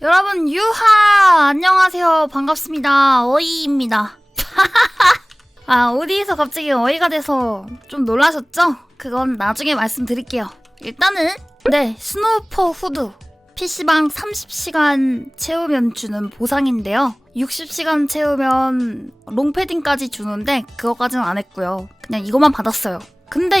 여러분 유하! 안녕하세요. 반갑습니다. 어이입니다. 아 어디에서 갑자기 어이가 돼서 좀 놀라셨죠? 그건 나중에 말씀드릴게요. 일단은 네 스노우퍼 후드. PC방 30시간 채우면 주는 보상인데요. 60시간 채우면 롱패딩까지 주는데 그거까지는 안 했고요. 그냥 이거만 받았어요. 근데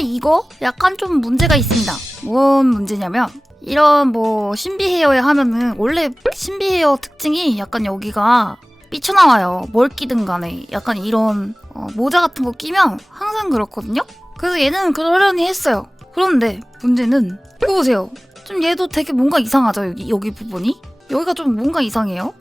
이거 약간 좀 문제가 있습니다. 뭔 문제냐면 이런 뭐 신비 헤어에 하면은 원래 신비 헤어 특징이 약간 여기가 삐쳐나와요. 뭘 끼든 간에 약간 이런 어, 모자 같은 거 끼면 항상 그렇거든요. 그래서 얘는 그러려니 했어요. 그런데 문제는 이거 보세요. 좀 얘도 되게 뭔가 이상하죠 여기 여기 부분이 여기가 좀 뭔가 이상해요.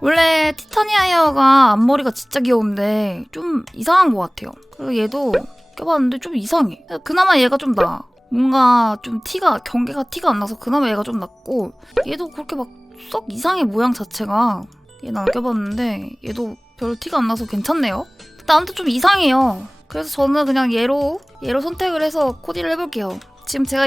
원래 티타니아 헤어가 앞머리가 진짜 귀여운데 좀 이상한 것 같아요. 그리고 얘도 껴봤는데 좀 이상해. 그나마 얘가 좀 나아. 뭔가 좀 티가 경계가 티가 안 나서 그나마 얘가 좀 낫고 얘도 그렇게 막 썩 이상해 모양 자체가 얘는 안 껴봤는데 얘도 별 티가 안 나서 괜찮네요. 근데 아무튼 좀 이상해요. 그래서 저는 그냥 얘로 얘로 선택을 해서 코디를 해볼게요. 지금 제가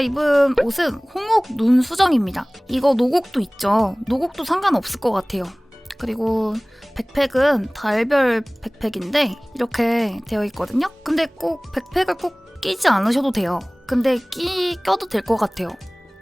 입은 옷은 홍옥 눈 수정입니다. 이거 노곡도 있죠. 노곡도 상관없을 것 같아요. 그리고 백팩은 달별 백팩인데 이렇게 되어 있거든요. 근데 꼭 백팩을 꼭 끼지 않으셔도 돼요. 근데 끼 껴도 될 것 같아요.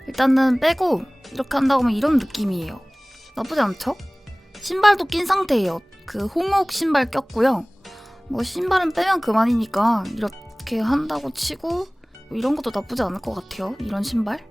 일단은 빼고 이렇게 한다고 하면 이런 느낌이에요. 나쁘지 않죠? 신발도 낀 상태예요. 그 홍옥 신발 꼈고요. 뭐 신발은 빼면 그만이니까 이렇게 한다고 치고 뭐 이런 것도 나쁘지 않을 것 같아요. 이런 신발.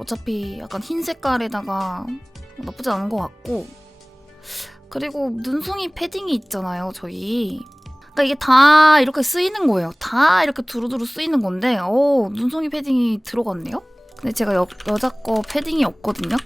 어차피 약간 흰 색깔에다가 나쁘지 않은 것 같고 그리고 눈송이 패딩이 있잖아요. 저희 그러니까 이게 다 이렇게 쓰이는 거예요. 다 이렇게 두루두루 쓰이는 건데, 어 눈송이 패딩이 들어갔네요. 근데 제가 여, 여자 거 패딩이 없거든요.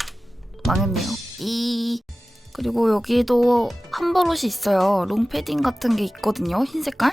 망했네요. 이 그리고 여기도 한 버릇이 있어요. 롱 패딩 같은 게 있거든요. 흰 색깔.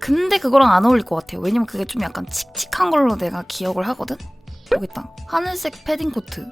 근데 그거랑 안 어울릴 것 같아요. 왜냐면 그게 좀 약간 칙칙한 걸로 내가 기억을 하거든. 여기 있다. 하늘색 패딩 코트.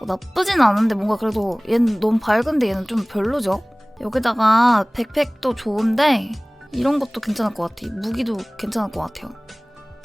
어, 나쁘진 않은데 뭔가 그래도 얘는 너무 밝은데 얘는 좀 별로죠. 여기다가 백팩도 좋은데 이런 것도 괜찮을 것 같아. 무기도 괜찮을 것 같아요.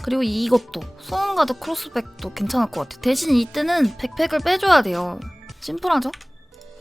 그리고 이것도 소음가드 크로스백도 괜찮을 것 같아. 대신 이때는 백팩을 빼줘야 돼요. 심플하죠?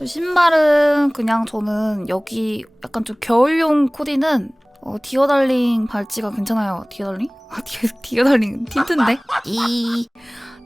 신발은 그냥 저는 여기 약간 좀 겨울용 코디는 어, 디어달링 발찌가 괜찮아요. 디어달링? 아, 디어, 디어달링 틴트인데? 이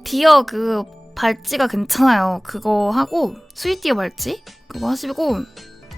디어 그 발찌가 괜찮아요. 그거 하고 스윗디어 발찌? 그거 하시고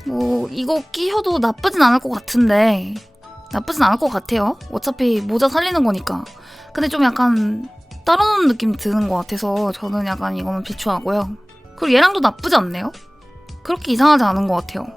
뭐 이거 끼셔도 나쁘진 않을 것 같은데 나쁘진 않을 것 같아요. 어차피 모자 살리는 거니까. 근데 좀 약간 따로노는 느낌 드는 것 같아서 저는 약간 이거는 비추하고요. 그리고 얘랑도 나쁘지 않네요. 그렇게 이상하지 않은 것 같아요.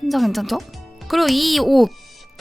진짜 괜찮죠? 그리고 이 옷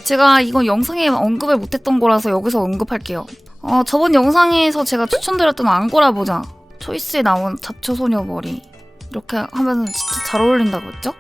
제가 이거 영상에 언급을 못했던 거라서 여기서 언급할게요. 어, 저번 영상에서 제가 추천드렸던 앙고라 모자 초이스에 나온 잡초 소녀 머리 이렇게 하면은 진짜 잘 어울린다고 했죠?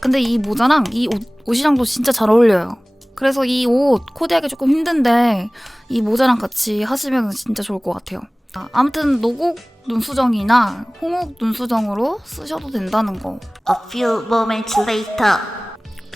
근데 이 모자랑 이 옷, 옷이랑도 진짜 잘 어울려요. 그래서 이 옷 코디하기 조금 힘든데 이 모자랑 같이 하시면 진짜 좋을 것 같아요. 아, 아무튼 노곡 눈수정이나 홍옥 눈수정으로 쓰셔도 된다는 거. A few moments later.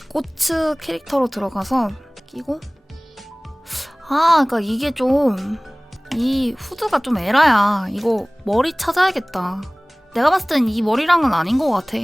꽃츠 캐릭터로 들어가서 끼고 아 그러니까 이게 좀 이 후드가 좀 에라야 이거 머리 찾아야겠다 내가 봤을 땐 이 머리랑은 아닌 것 같아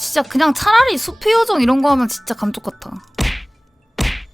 진짜 그냥 차라리 숲의 요정 이런 거 하면 진짜 감쪽 같아.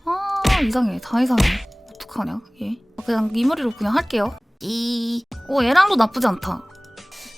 아 이상해. 다 이상해. 어떡하냐 얘 그냥 이 머리로 그냥 할게요. 이... 오 얘랑도 나쁘지 않다.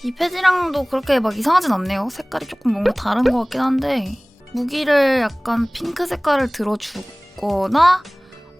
이 패지랑도 그렇게 막 이상하진 않네요. 색깔이 조금 뭔가 다른 것 같긴 한데 무기를 약간 핑크 색깔을 들어주거나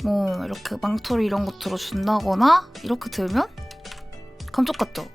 뭐 이렇게 망토리 이런 거 들어준다거나 이렇게 들면 감쪽 같죠?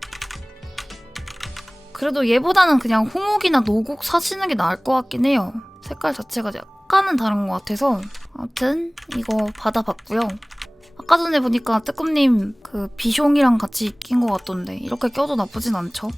그래도 얘보다는 그냥 홍옥이나 노곡 사시는 게 나을 것 같긴 해요. 색깔 자체가 약간은 다른 것 같아서 아무튼 이거 받아봤고요. 아까 전에 보니까 뜨끔님 그 비숑이랑 같이 낀 것 같던데 이렇게 껴도 나쁘진 않죠?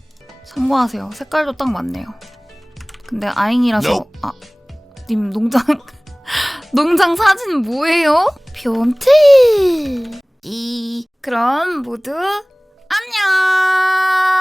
참고하세요. 색깔도 딱 맞네요. 근데 아잉이라서 아, 님 농장 농장 사진 뭐예요? 변태. 이 그럼 모두 안녕.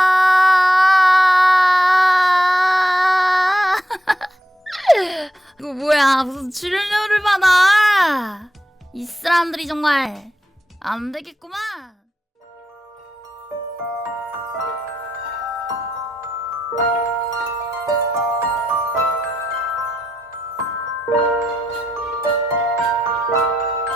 출연료를 받아! 이 사람들이 정말 안 되겠구만!